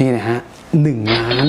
นี่นะฮะหนึ่งล้าน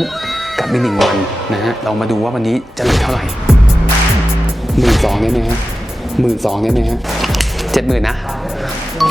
กับอีกหนึ่งวันนะฮะเรามาดูว่าวันนี้จะเหลือเท่าไหร่หมื่นสองได้ไหมฮะหมื่นสองได้ไหมฮะเจ็ดหมื่นนะ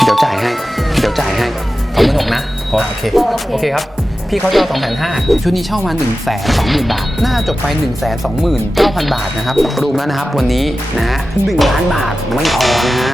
เดี๋ยวจ่ายให้ เดี๋ยวจ่ายให้สองหมื่นหกนะโอเค โอเคครับ พี่เขาจะเอาสองแสนห้าชุดนี้เช่ามา1นึ่งแสนสองหมื่นบาท น่าจบไป1นึ่งแสนสองหมื่นเก้าพันบาทนะครับ รวมแล้วนะครับวันนี้นะฮะหนึ่งล้านบาทไม่ออนะฮะ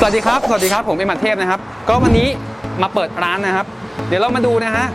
สวัสดีครับ สวัสดีครับ ผมเอ็มอันเทพนะครับ ก็วันนี้ มาเปิดร้านนะครับ เดี๋ยวเรามาดูนะฮะ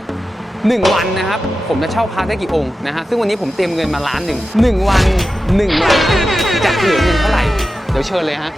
หนึ่งวันนะครับ ผมจะเช่าพระได้กี่องค์นะฮะซึ่งวันนี้ผมเตรียมเงินมาล้านหนึ่งหนึ่งวันหนึ่งล้านจะเหลือเงินเท่าไหร่ เดี๋ยวเชิญเลยฮะ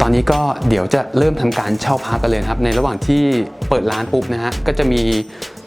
ตอนนี้ก็เดี๋ยวจะเริ่มทำการเช่าพระกันเลยครับ ในระหว่างที่เปิดร้านปุ๊บนะฮะก็จะมี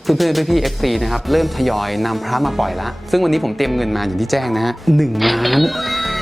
เพื่อนๆพี่ๆ FC นะครับเริ่มทยอยนำพระมาปล่อยละซึ่งวันนี้ผมเตรียมเงินมาอย่างที่แจ้งนะฮะหนึ่งล้าน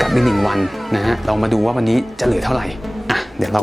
กับอีกหนึ่งวันนะฮะเรามาดูว่าวันนี้จะเหลือเท่าไหร่อะเดี๋ยวเรา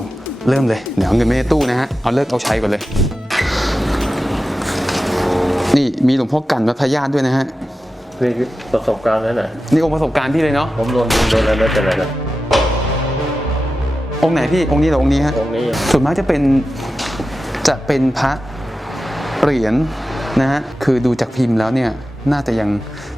เริ่มเลยเดี๋ยวเอาเงินไม่ในตู้นะฮะเอาเลิกเอาใช้ก่อนเลย นี่มีหลวงพ่อกันวัดพระญาติด้วยนะฮะนี่คือประสบการณ์นั่นแหละนี่องค์ประสบการณ์พี่เลยเนาะผมโดนโดนอะไรไม่เป็นไรนะองค์ไหนพี่องค์นี้หรือองค์นี้ฮะตรงนี้ส่วนมากจะเป็นจะเป็นพระเหรียญ นะฮะคือดูจากพิมพ์แล้วเนี่ยน่าจะยัง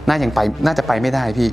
น่ายังไปน่าจะไปไม่ได้พี่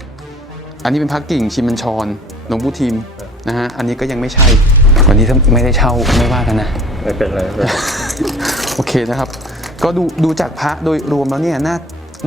อันนี้เป็นพระกิ่งชิมบัญชรหลวงปู่ทิมนะฮะอันนี้ก็ยังไม่ใช่วันนี้ถ้าไม่ได้เช่าไม่ว่ากันนะไม่เป็นไรไม่เป็นไรโอเคนะครับ ก็ดูดูจากพระโดยรวมแล้วเนี่ยน่า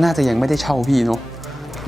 น่าจะยังไม่ได้เช่าพี่เนาะ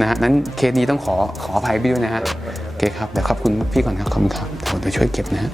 นะฮะนั้นเคสนี้ต้องขอขออภัยพี่ด้วยนะฮะโอเคครับเดี๋ยวขอบคุณพี่ก่อนครับขอบคุณครับเดี๋ยวผมจะช่วยเก็บนะฮะ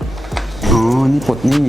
อ๋อนี่ปลดหนี่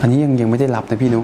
อันนี้ยังยังไม่ได้รับนะพี่นุ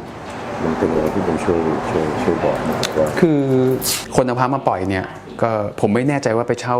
มันเป็นอะไรที่ผมช่วยช่วยช่วยบอกว่าคือคนเอาพระมาปล่อยเนี่ย ก็ผมไม่แน่ใจว่าไปเช่า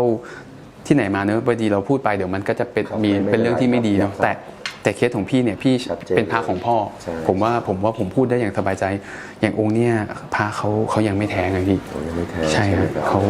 ที่ไหนมาเนอะพอดีเราพูดไปเดี๋ยวมันก็จะเป็นมีเป็นเรื่องที่ไม่ดีเนาะแต่แต่เคสของพี่เนี่ยพี่เป็นพระของพ่อ ผมว่าผมว่าผมพูดได้อย่างสบายใจ อย่างองค์เนี่ยพระเขาเขายังไม่แท้ไงพี่ผมยังไม่แท้ใช่ไหมฮะครับเขา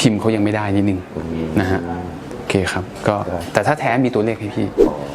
พิมพ์เขายังไม่ได้นิดนึงอืมนะฮะโอเคครับ ก็ได้แต่ถ้าแท้มีตัวเลขให้พี่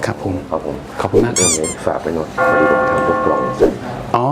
ครับผม ครับผมขอบคุณมากคเรื่รัอบ งนี้ฝากไปหน่อยพอดีผมทำพวกกล่องใส่อ๋อ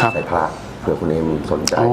ครับ ใส่พระเผื่อคุณเอมสนใจอ๋อ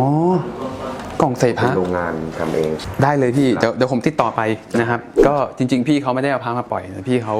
กล่องใส่พเป็ระ นโรงงานทำเอง ได้เลยพี่เดี๋ยวเดี๋ยวผมติดต่อไปนะครับ ก็จริง ๆ พี่เขาไม่ได้เอาพามาปล่อยแต่พี่เขา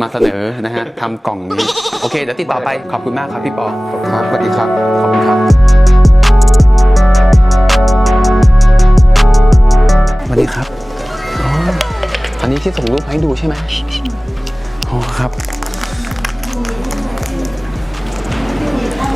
มาเสนอนะฮะทำกล่องนี้ โอเค เดี๋ยวติดต่อไปขอบคุณมากครับพี่ปอครับสวัสดีครับขอบคุณครับสวัสดีครับอ๋อ อันนี้ที่ส่งรูปให้ดูใช่ไหมอ๋อครับ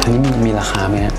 อันนี้มีมีราคาไหมฮะ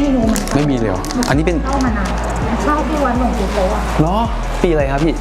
ไม่รู้มันไม่มีเลยเหรออันนี้เป็นเช่ามานานเช่าที่วัดหลวงปู่โตอะเหรอปีอะไรครับพี่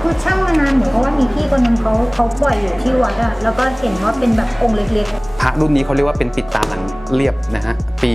คือเช่ามานานเหมือนกับว่ามีพี่คนนึงเขาเขาปล่อยอยู่ที่วัดอะแล้วก็เห็นว่าเป็นแบบองค์เล็กพระรุ่นนี้เขาเรียกว่าเป็นปิดตาหลังเรียบนะฮะปี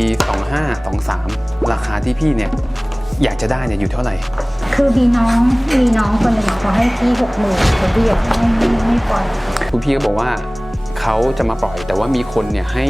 2523 ราคาที่พี่เนี่ยอยากจะได้เนี่ยอยู่เท่าไหร่ๆ คือมีน้องมีน้องคนหนึ่งอะเขาให้พี่หกหมื่นแต่พี่อยากไม่ไม่ไม่ปล่อย คุณพี่ก็บอกว่าเขาจะมาปล่อย แต่ว่ามีคนเนี่ยให้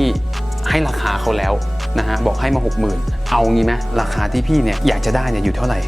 ให้ราคาเขาแล้วนะฮะบอกให้มา 60,000 เอางี้ไหมราคาที่พี่เนี่ยอยากจะได้เนี่ยอยู่เท่าไหร่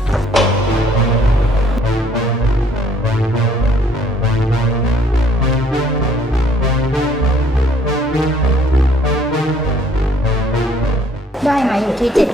ได้ไหมอยู่ที่เจ็ด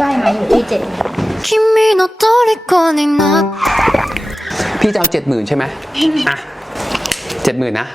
ได้ไหมอยู่ที่เจ็ด 君の虜になって พี่จะเอาเจ็ดหมื่นใช่ไหมอ่ะเจ็ดหมื่นนะ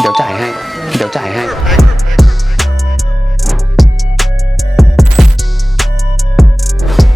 เดี๋ยวจ่ายให้ เดี๋ยวจ่ายให้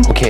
โอเค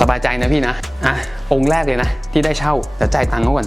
สบายใจนะพี่นะ อ่ะ องค์แรกเลยนะ ที่ได้เช่าเดี๋ยวจ่ายตังค์เขาก่อน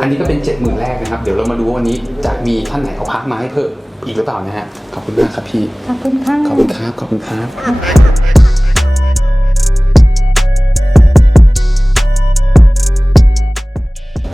อันนี้ก็เป็นเจ็ดหมื่นแรกนะครับ เดี๋ยวเรามาดูว่าวันนี้จะมีท่านไหนเอาพักมาให้เพิ่ม อีกหรือเปล่านะฮะ ขอบคุณมากครับพี่ ขอบคุณค่ะขอบคุณครับ ขอบคุณครับ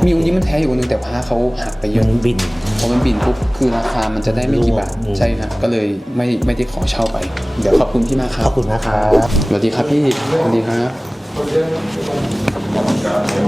มีองค์นี้มันแท้อยู่องค์นึงแต่ผ้าเขาหักไปเยอะมันบิน พอมันบินปุ๊บคือราคามันจะได้ไม่กี่บาทอืม ใช่ครับก็เลยไม่ไม่ได้ขอเช่าไป เดี๋ยวขอบคุณพี่มากครับขอบคุณนะครับ สวัสดีครับพี่ สวัสดีครับ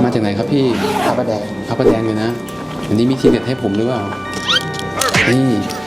มาจากไหนครับพี่พระประแดงพระประแดงเลยนะ อันนี้มีทีเด็ดให้ผมหรือเปล่า นี่มา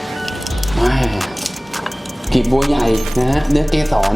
กีบบัวใหญ่นะฮะเนื้อเกสร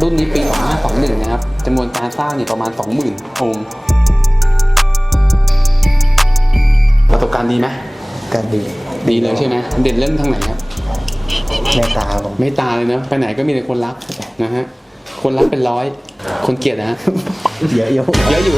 รุ่นนี้ปี 2521 นะครับจำนวนการสร้างเนี่ยประมาณ 20,000 องค์ประสบการณ์ดีไหมการดีดีเลยใช่ไหมเด่นเรื่องทางไหนครับเมตตาผมไม่ตาเลยนะไปไหนก็มีแต่คนรักนะฮะคนรักเป็นร้อย คนเกลียดนะฮะเยอะเยอะเยอะอยู่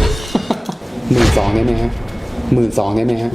หมื่นสองได้ไหมฮะหมื่นสองได้ไหมฮะ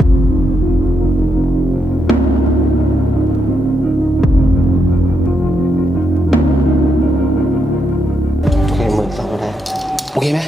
โอเคไหม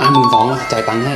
อ่าหมื่นสองจ่ายตังค์ให้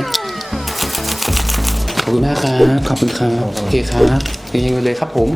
ขอบคุณมากครับ ขอบคุณครับ โอเคครับเฮงๆเลยครับผม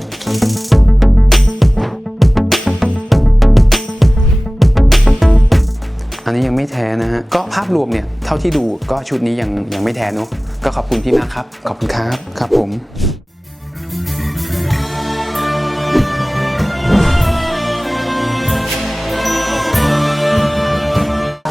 อันนี้ยังไม่แท้นะฮะ ก็ภาพรวมเนี่ย เท่าที่ดูก็ชุดนี้ยังยังไม่แท้เนอะก็ขอบคุณพี่มากครับ ขอบคุณครับ ครับผม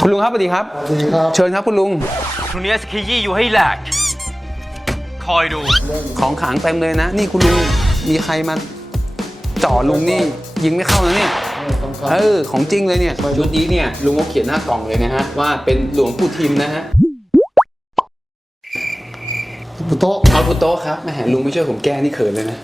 คุณลุงครับสวัสดีครับ สวัสดีครับ เชิญครับคุณลุงพรุ่งนี้สกียี่อยู่ให้แหลก คอยดู ของขลังเต็มเลยนะ นี่คุณลุงมีใครมาจ่อลุงนี่ยิงไม่เข้านะเนี่ย เออ ของจริงเลยเนี่ย ชุดนี้เนี่ยลุงก็เขียนหน้ากล่องเลยนะฮะ ว่าเป็นหลวงปู่ทิมนะฮะปุโตะเอาพุโตะครับแหมลุงไม่ช่วยผมแก้นี่เขินเลยนะ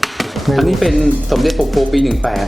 ไม่รู้อันนี้เป็นสมเด็จปกโพปี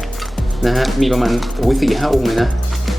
18 นะฮะ มีประมาณโอ้ยสี่ห้าองค์เลยนะ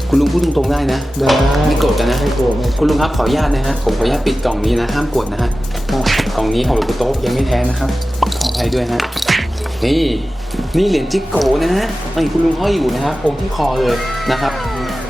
คุณลุงพูดตรงๆได้นะ ได้ไม่โกรธกันนะ ไม่โกรธไม่ คุณลุงครับขออนุญาตนะฮะ ผมขออนุญาตปิดกล่องนี้นะ ห้ามกดนะฮะ ครับ กล่องนี้ของหลวงปู่โต๊ะยังไม่แท้นะครับ ขออภัยด้วยฮะ นี่ นี่เหรียญจิกโกนะฮะนี่คุณลุงห้อยอยู่นะครับองค์ที่คอเลยนะครับ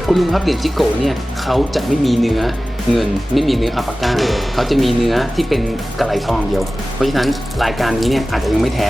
คุณลุงครับเหรียญจิกโกเนี่ยเขาจะไม่มีเนื้อเงินไม่มีเนื้ออัปปาก้าเขาจะมีเนื้อที่เป็นกระไหลทองอย่างเดียว เพราะฉะนั้นรายการนี้เนี่ยอาจจะยังไม่แท้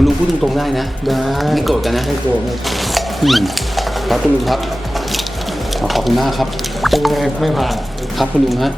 คุณลุงพูดตรงๆได้นะ ได้ไม่โกรธกันนะไม่โกรธไม่โกรธอืมครับคุณลุงครับขอขอบคุณมากครับเป็นไงไม่ผ่านครับคุณลุงฮะ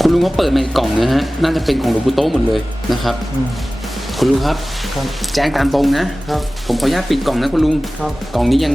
คุณลุงเขาเปิดมาอีกกล่องนะฮะน่าจะเป็นของหลวงปู่โต๊ะหมดเลยนะครับ อืมคุณลุงครับ ครับ แจ้งตามตรงนะ ครับ ผมขออนุญาตปิดกล่องนะคุณลุงครับ กล่องนี้ยัง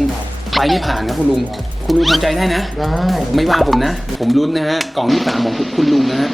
ไปไม่ผ่านนะคุณลุง คุณลุงทำใจได้นะ ได้ไม่ว่าผมนะ ผมรุ้นนะฮะ กล่องที่สามของคุณลุงนะฮะ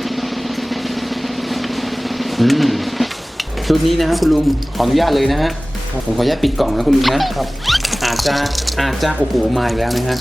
อืม ชุดนี้นะฮะคุณลุงขออนุญาตเลยนะฮะผมขออนุญาตปิดกล่องนะคุณลุงนะครับ อาจจะอาจจะโอ้โหมาอีกแล้วนะฮะ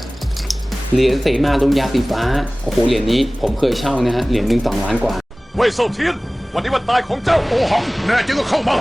เหรียญเสมาลงยาสีฟ้าโอ้โหเหรียญนี้ผมเคยเช่านะฮะเหรียญหนึ่งสองล้านกว่าเว่ยเซาเทียนวันนี้วันตายของเจ้าโอหังแน่จริงก็เข้ามา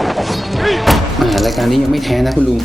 นี่แหมรายการนี้ยังไม่แท้นะคุณลุง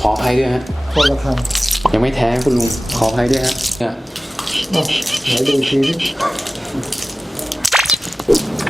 ขออภัยด้วยฮะคนละคยังไม่แท้คุณลุงขออภัยด้วยฮะเนี่ยำอะไหนดูอีกทีดิ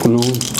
คุณลุงเป็น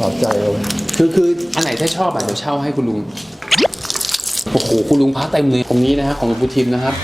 ขอบใจเลยคือคืออันไหนถ้าชอบอะเดี๋ยวเช่าให้คุณลุง โอ้โห คุณลุงพระเต็มเลยตรงนี้นะฮะของหลวงปู่ทิมนะครับ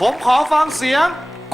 ผมขอฟังเสียง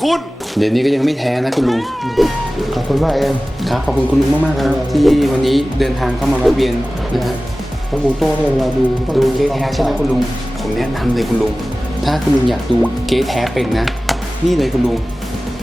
คุณ เดี๋ยวนี้ก็ยังไม่แท้นะคุณลุง ขอบคุณมากเอ็มครับขอบคุณคุณลุงมากๆครับ ที่วันนี้เดินทางเข้ามาแวะเวียนนะฮะหลวงปู่โตะเนี่ยเวลาดูต้องดูเก๊แท้ใช่ไหมคุณลุง ผมแนะนำเลยคุณลุง ถ้าคุณลุงอยากดูเก๊แท้เป็นนะ นี่เลยคุณลุง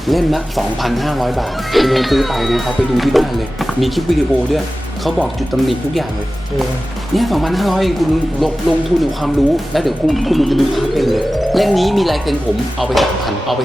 เล่มละ2,500 บาทคุณลุงซื้อไปนะเขาไปดูที่บ้านเลย มีคลิปวิดีโอด้วยเขาบอกจุดตำหนิทุกอย่างเลยเออเนี่ย2,500เองคุณลงลงทุนในความรู้ แล้วเดี๋ยวคุณคุณลุงจะดูภาพเป็นเลย เล่มนี้มีลายเซ็นผมเอาไป3,000เอาไป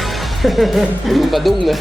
3,000คุณลุงกระดุ้งเลย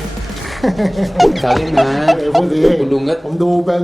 สาวเล่นนะเออพูดดีคุณลุงก็ผมดูเป็น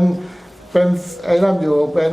เป็นไอ้นั่นอยู่เป็น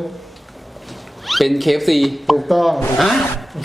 เป็น KFC ถูกต้อง อะ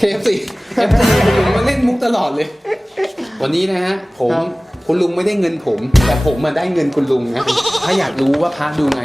KFC KFC คุณลุงมาเล่นมุกตลอดเลย วันนี้นะฮะ ผมครับ คุณลุงไม่ได้เงินผม แต่ผมมาได้เงินคุณลุงนะถ้าอยากรู้ว่าพระดูไง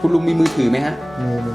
คุณลุงมีมือถือไหมฮะ มีมี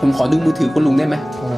ผมขอดูมือถือคุณลุงได้ไหม อะไร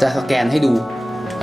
จะสแกนให้ดู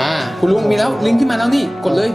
อ่า คุณลุงมีแล้ว ลิงก์ขึ้นมาแล้วนี่ กดเลย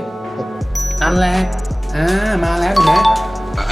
อันแรก อ่า มาแล้วเห็นไหม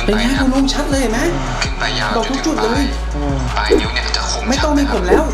เป็นไงคุณลุงชัดเลยเห็นไหมขึ้นไปยาวบอกทุกจุดเลย ปลายนิ้วเนี่ยจะคมไม่ต้องมีผมแล้ว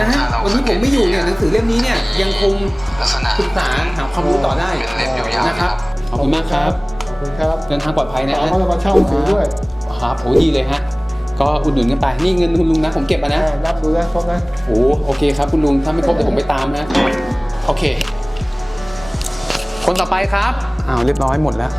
นะฮะวันนี้ผมไม่อยู่เนี่ยหนังสือเล่มนี้เนี่ยยังคงลักษณะศึกษาหาความรู้ต่อได้เป็นเล็บยาวๆนะครับขอบคุณมากครับขอบคุณครับเดินทางปลอดภัยนะสาฮะมารถมาเช่าหนังสือด้วยครับโหดีเลยฮะก็อุดหนุนกันไปนี่เงินคุณลุงนะผมเก็บมานะอ่านับดูนะครบนะโอ้โอเคครับคุณลุงถ้าไม่ครบเดี๋ยวผมไปตามนะโอเค คนต่อไปครับอ้าวเรียบร้อยหมดแล้ว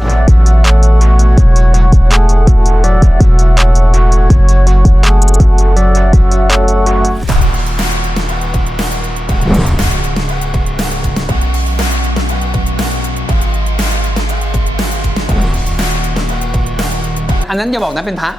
อันนั้นอย่าบอกนะเป็นพระ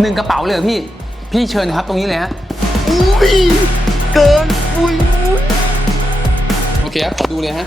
หนึ่งกระเป๋าเลยเหรอพี่ พี่เชิญครับตรงนี้เลยฮะ อุ้ยเกินไปขอดูเลยฮะ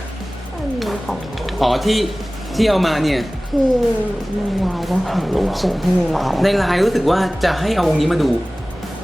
อันนี้ของอ๋อที่ที่เอามาเนี่ย คือในไลน์แล้วถ่ายรูปส่งให้ในไลน์ในไลน์รู้สึกว่าจะให้เอาวงนี้มาดู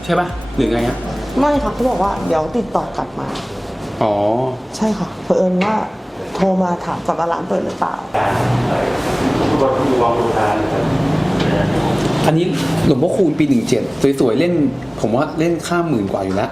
ใช่ปะหรือไงฮะ ไม่ค่ะเขาบอกว่าเดี๋ยวติดต่อกลับมา อ๋อ ใช่ค่ะเผอิญว่า โทรมาถามกลับว่าร้านเปิดหรือเปล่าอันนี้หลวงพ่อคูณปีหนึ่งเจ็ดสวยๆ เล่น ผมว่าเล่นข้ามหมื่นกว่าอยู่แล้ว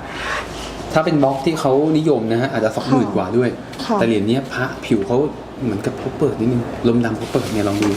ถ้าเป็นบล็อกที่เขานิยมนะฮะ อาจจะสองหมื่นกว่าด้วย ค่ะ แต่เหรียญเนี้ยพระผิวเขาเหมือนกับเขาเปิดนิดนึง ลมดำเขาเปิดเนี่ยลองดู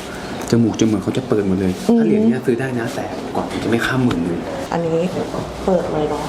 จมูกจมูกเขาจะเปิดหมดเลย ถ้าเหรียญเนี้ยซื้อได้นะแต่กว่าจะไม่ข้ามหมื่นเลย อันนี้เปิดเลยเนาะ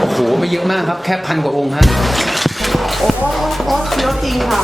โอ้โหไม่เยอะมากครับ แค่พันกว่าองค์ฮะโอ้โอ้โอ้เยอะจริงค่ะ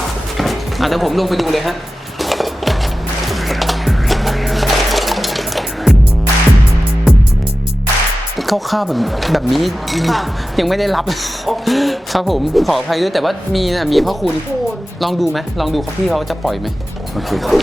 อะเดี๋ยวผมลงไปดูเลยฮะคร่าวๆแบบแบบนี้ค่ะยังไม่ได้รับ โอเค ครับผมขออภัยด้วยแต่ว่ามีนะมีพ่อคุณคุณ ลองดูไหมลองดูครับพี่เขาจะปล่อยไหมโอเคครับ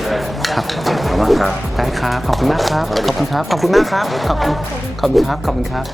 ครับขอบคุณมากครับ ได้ครับขอบคุณมากครับขอบคุณครับขอบคุณมากครับขอบคุณขอบคุณครับขอบคุณครับ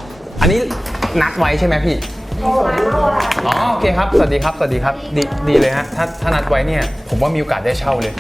อันนี้นัดไว้ใช่ไหมพี่ อ๋อโอเคครับ สวัสดีครับสวัสดีครับดีดีเลยฮะถ้าถ้านัดไว้เนี่ย ผมว่ามีโอกาสได้เช่าเลย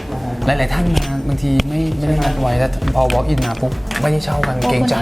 หลายๆท่านมาบางทีไม่ไม่ได้นัดไว้แล้วพอ walk in มาปุ๊บไม่ได้เช่ากันเกรงใจ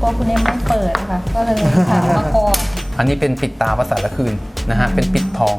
กลัวคุณเอ็มไม่เปิดค่ะ ก็เลยถามมาก่อนอันนี้เป็นปิดตาภาษาละคืนนะฮะเป็นปิดทอง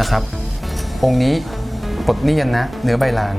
นะครับ องค์นี้ปลดเนียนนะเนื้อใบลาน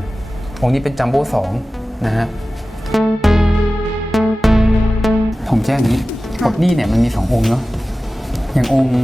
องค์นี้เป็นจัมโบ้สองนะฮะผมแจ้งอย่างนี้ปลดหนี้เนี่ยมันมีสององค์เนาะ อย่างองค์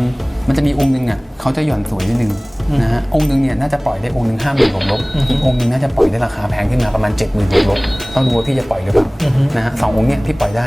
มันจะมีองค์หนึ่งอะเขาจะหย่อนสวยนิดนึงนะฮะองค์หนึ่งเนี่ยน่าจะปล่อยได้องค์หนึ่งห้าหมื่นบวกลบอีกองค์หนึ่งน่าจะปล่อยได้ราคาแพงขึ้นมาประมาณเจ็ดหมื่นบวกลบต้องดูว่าพี่จะปล่อยหรือเปล่านะฮะสององค์เนี่ยพี่ปล่อยได้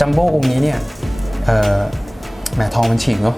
จัมโบ้องค์นี้เนี่ยเอ่อแหมทองมันฉีกเนาะ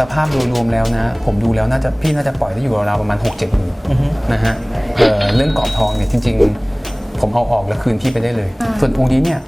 สภาพโดยรวมแล้วนะ ผมดูแล้วน่าจะพี่น่าจะปล่อยได้อยู่ราวๆประมาณ 6 7หมื่นนะฮะเอ่อเรื่องกรอบทองเนี่ยจริง ๆ ผมเอาออกแล้วคืนพี่ไปได้เลย ส่วนองค์นี้เนี่ย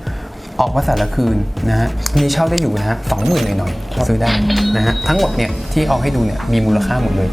ออกมาสารละคืนนะฮะมีเช่าได้อยู่นะฮะสองหมื่นหน่อยๆซื้อได้นะฮะทั้งหมดเนี่ยที่เอาให้ดูเนี่ยมีมูลค่าหมดเลย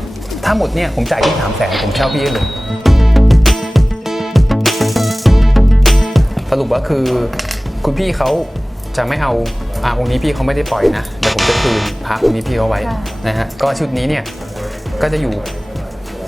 ถ้าหมดเนี่ยผมจ่ายที่สามแสนผมเช่าพี่ได้เลย สรุปว่าคือคุณพี่เขาจะไม่เอาอ่าองค์นี้พี่เขาไม่ได้ปล่อยนะเดี๋ยวผมจะคืนพระองค์นี้พี่เขาไว้ค่ะนะฮะก็ชุดนี้เนี่ยก็จะอยู่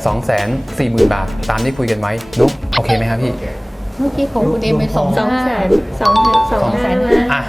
2 4 0 0 0 0 บาท ตามที่คุยกันไว้เนุ๊กโอเคไหมครับพี่ เมื่อกี้ของคุณเอ็มเป็นสองสองห้าแสนสองแสนสองสองแสแสนนห้าอะ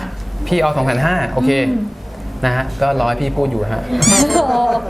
พี่เอา2 5 0 0 0โอเคนะฮะก็รอให้พี่พูดอยู่ฮะ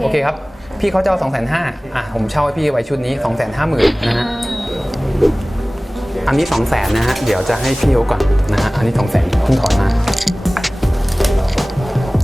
โอเคครับ พี่เขาจะเอา2 5 0 0 0อะผมเช่าให้พี่ไว้ชุดนี้2 5 0 0 0 0นะฮะอันนี้2 0 0 0 0นะฮะเดี๋ยวจะให้พี่เขาก่อนนะฮะอันนี้2 0 0 0 0เพิ่งถอนมา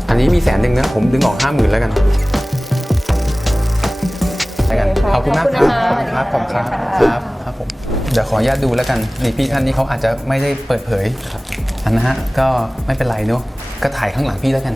อันนี้มีแสนหนึ่งนะผมดึงออก50,000แล้วกันแล้วกันขอบคุณมากครับขอบคุณครับขอบคุณครับครับครับผม เดี๋ยวขออนุญาตดูแล้วกันนี่พี่ท่านนี้เขาอาจจะไม่ได้เปิดเผยอันนะฮะก็ไม่เป็นไรเนอะก็ถ่ายข้างหลังพี่แล้วกัน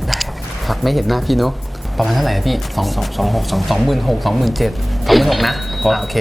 ครับไม่เห็นหน้าพี่เนอะประมาณเท่าไหร่นะพี่สองสองสองหกสองสองหมื่นหกสองหมื่นเจ็ดสองหมื่นหกนะอ่าโอเค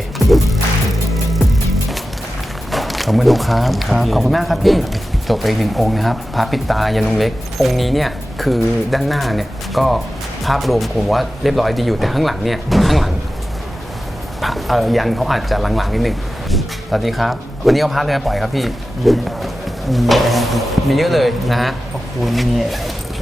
ขอบคุณครับครับ ขอบคุณมากครับพี่ จบไปอีกหนึ่งองค์นะครับพระปิดตายันลงเล็ก องค์นี้เนี่ยคือด้านหน้าเนี่ยก็ภาพรวมผมว่าเรียบร้อยดีอยู่แต่ข้างหลังเนี่ยข้างหลังพระเออยันเขาอาจจะหลังๆนิดนึง สวัสดีครับ วันนี้เอาพระเลยมาปล่อยครับพี่ มีเยอะเลยนะฮะขอบคุณมี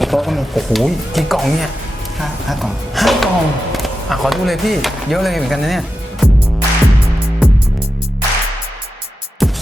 โต๊ะก็มีโอ้โหกี่กล่องเนี่ยห้าห้ากล่องห้ากล่อง อะขอดูเลยพี่ เยอะเลยเหมือนกันนะเนี่ย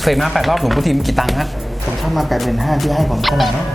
เคยมาแปดรอบหลวงพ่อทิมกี่ตังค์ฮะผมเช่ามาแปดเดือนห้าที่ให้ผมเท่าไหร่เนาะ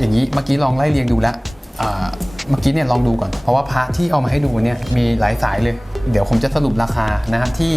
อย่างนี้เมื่อกี้ลองไล่เรียงดูแล้วเมื่อกี้เนี่ยลองดูก่อน เพราะว่าพระที่เอามาให้ดูเนี่ยมีหลายสายเลย เดี๋ยวผมจะสรุปราคานะครับที่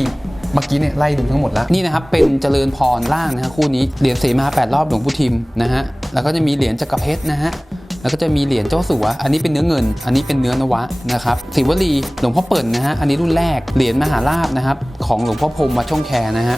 เมื่อกี้เนี่ยไล่ดูทั้งหมดแล้ว นี่นะครับเป็นเจริญพรล่างนะฮะคู่นี้เหรียญเสมาแปดรอบหลวงพ่ทิมนะฮะแล้วก็จะมีเหรียญจักรเพชรนะฮะแล้วก็จะมีเหรียญเจ้าสัว อันนี้เป็นเนื้อเงิน อันนี้เป็นเนื้อนวะนะครับศิวลีหลวงพ่อเปิ่นนะฮะอันนี้รุ่นแรกเหรียญมหาลาภนะครับของหลวงพ่อพรหมวช่องแคนะฮะ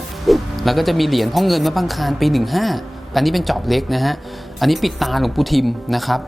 แล้วก็จะมีเหรียญพ่อเงินวัดบางคารปี 15 อันนี้เป็นจอบเล็กนะฮะ อันนี้ปิดตาหลวงปู่ทิมนะครับ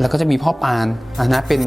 แล้วก็จะมีพ่อปานอันนั้นเป็น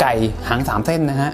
ไก่หางสามเส้นนะฮะ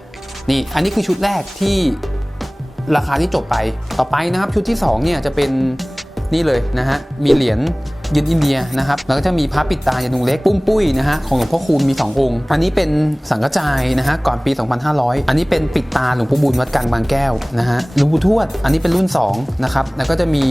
นี่อันนี้คือชุดแรกที่ราคาที่จบไป ต่อไปนะครับชุดที่2เนี่ยจะเป็นนี่เลยนะฮะ มีเหรียญยืนอินเดียนะครับ แล้วก็จะมีพระปิดตายานุงเล็กปุ้มปุ้ยนะฮะของหลวงพ่อคูณมี 2 องค์ อันนี้เป็นสังกจายนะฮะก่อนปี 2500 อันนี้เป็นปิดตาหลวงพ่อบุญวัดกลางบางแก้วนะฮะหลวงปู่ทวด อันนี้เป็นรุ่น2นะครับ แล้วก็จะมี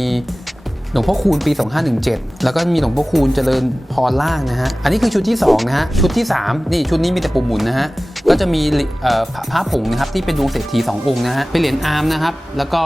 หลวงพ่อคูณปี 2517 แล้วก็มีหลวงพ่อคูณเจริญพรล่างนะฮะ อันนี้คือชุดที่ 2 นะฮะ ชุดที่ 3 นี่ชุดนี้มีแต่ปุ่มหมุนนะฮะ ก็จะมีเอ่อพระพระผงนะครับที่เป็นดวงเศรษฐี2องค์นะฮะ เป็นเหรียญอาร์มนะครับ แล้วก็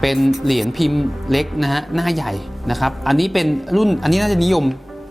เป็นเหรียญพิมพ์เล็กนะฮะ หน้าใหญ่นะครับ อันนี้เป็นรุ่น อันนี้น่าจะนิยม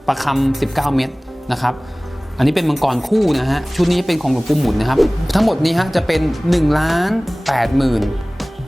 ประคำ19 เม็ดนะครับอันนี้เป็นมังกรคู่นะฮะ ชุดนี้เป็นของหลวงปู่หมุนนะครับ ทั้งหมดนี้ฮะจะเป็น1ล้าน8หมื่น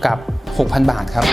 กับ 6,000 บาทครับ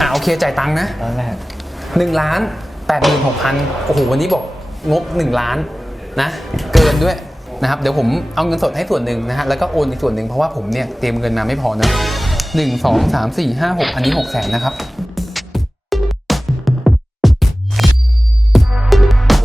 อ่าโอเคจ่ายตังค์นะตอนแรกหนึ่งล้านแปดหมื่นหกพันโอ้โหวันนี้บอกงบหนึ่งล้านนะเกินด้วยนะครับเดี๋ยวผมเอาเงินสดให้ส่วนหนึ่งนะฮะแล้วก็โอนอีกส่วนหนึ่งเพราะว่าผมเนี่ยเตรียมเงินมาไม่พอนะหนึ่งสองสามสี่ห้าหกอันนี้หกแสนนะครับ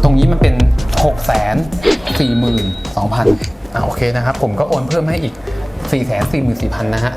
ตรงนี้มันเป็น6กแสนสี่หมื่นสองพันอ่าโอเคนะครับ ผมก็โอนเพิ่มให้อีก4ี่แสนสี่หมื่นสี่พันนะฮะ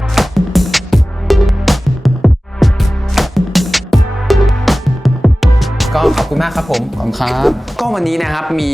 คุณมากครับผม ขอบคุณครับ ก็วันนี้นะครับมี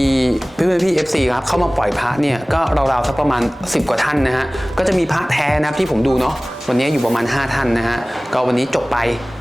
เพื่อนๆพี่ FC ครับเข้ามาปล่อยพระเนี่ยก็ราวๆสักประมาณ 10 กว่าท่านนะฮะก็จะมีพระแท้นะครับที่ผมดูเนาะวันนี้อยู่ประมาณ 5 ท่านนะฮะก็วันนี้จบไป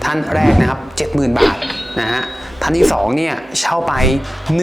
ท่านแรกนะครับ 70,000 บาทนะฮะท่านที่2เนี่ยเช่าไป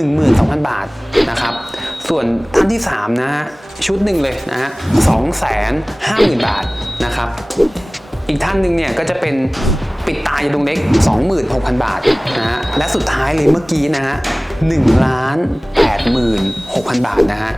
12,000 บาทนะครับส่วนท่านที่3นะฮะชุดหนึ่งเลยนะฮะ250,000 บาทนะครับอีกท่านหนึ่งเนี่ยก็จะเป็น ปิดตายาดวงเล็ก26,000 บาทนะฮะและสุดท้ายเลยเมื่อกี้นะฮะ1ล้าน86,000 บาทนะฮะ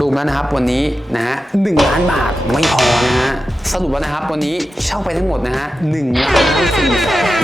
รวมแล้วนะครับวันนี้นะฮะ1ล้านบาทไม่พอนะฮะสรุปแล้วนะครับวันนี้เช่าไปทั้งหมดนะฮะ1ล้าน4แสน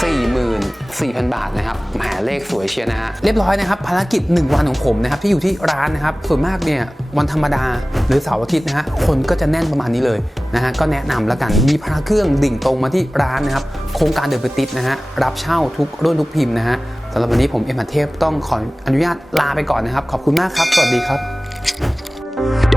4หมื่น4,000บาทนะครับแหมเลขสวยเชียนะฮะเรียบร้อยนะครับภารกิจ 1 วันของผมนะครับที่อยู่ที่ร้านนะครับส่วนมากเนี่ยวันธรรมดาหรือเสาร์อาทิตย์นะฮะคนก็จะแน่นประมาณนี้เลยนะฮะก็แนะนำแล้วกันมีพระเครื่องดิ่งตรงมาที่ร้านนะครับโครงการเดอะเบติสนะฮะรับเช่าทุกรุ่นทุกพิมพ์นะฮะสำหรับวันนี้ผมเอ็มอาเทพต้องขออนุญาตลาไปก่อนนะครับขอบคุณมากครับ สวัสดีครับ Thank you.